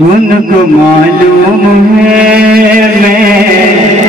ان کو معلوم ہے میں۔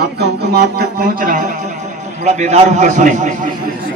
آپ کا حکم آپ تک پہنچ رہا ہے۔ تھوڑا بیدار ہو کر سنیں۔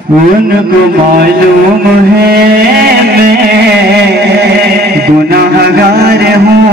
ان کو معلوم ہے میں۔ گناہ گار ہوں۔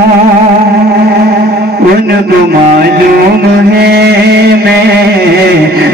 ان کو معلوم ہے میں۔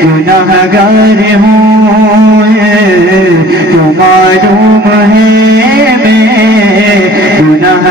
گناہ گار ہوں۔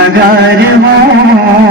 گناہ ہوں۔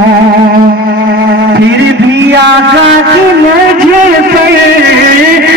پھر بھی آقا کی مجھے پر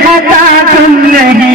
عطا تم نہیں۔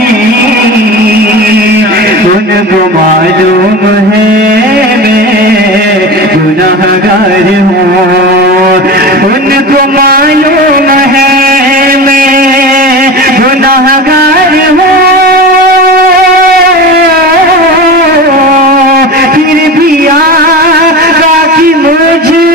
ان کو معلوم ہے میں گناہ گار ہوں۔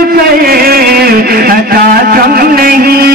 پر عطا کم نہیں۔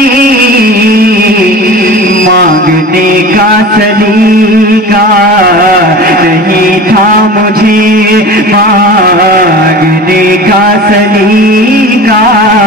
مانگنے کا سلیقہ نہیں تھا مجھے۔ مانگنے کا سلیقہ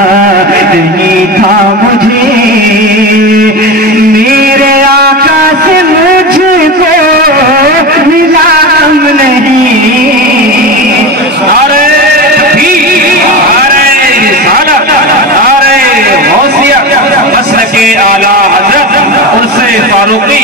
مسلک اعلیٰ حضرت عرص فاروقی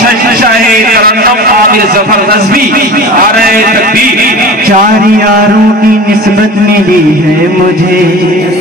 شہنشاہ ترنم عامر ظفر نظمی نعرے تکبیر۔ چار یاروں کی نسبت ملی ہے مجھے۔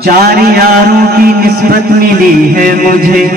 چار یاروں کی نسبت ملی ہے مجھے۔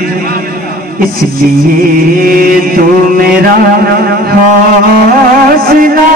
اس لیے تو میرا حوصلہ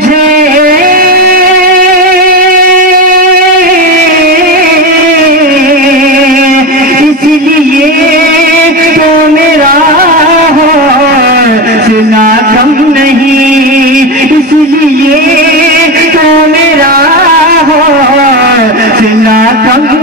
مجھے۔ اس لیے تو میرا حوصلہ کم نہیں۔ اس لیے تو میرا حوصلہ کم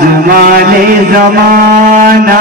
آزمان زمانہ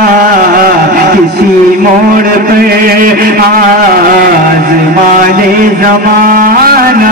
کسی موڑ پہ آزمان زمانہ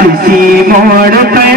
کسی موڑ پہ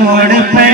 موڑ پہ۔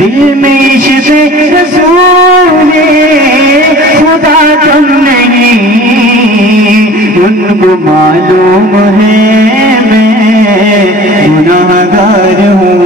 دل میں عشق رسول خدا تم نہیں۔ ان کو معلوم ہے میں گناہ گار ہوں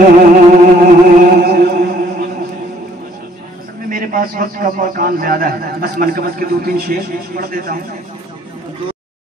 میرے پاس وقت کم اور کام زیادہ ہے۔ بس منقبت کے دو تین شیر پڑھ دیتا ہوں۔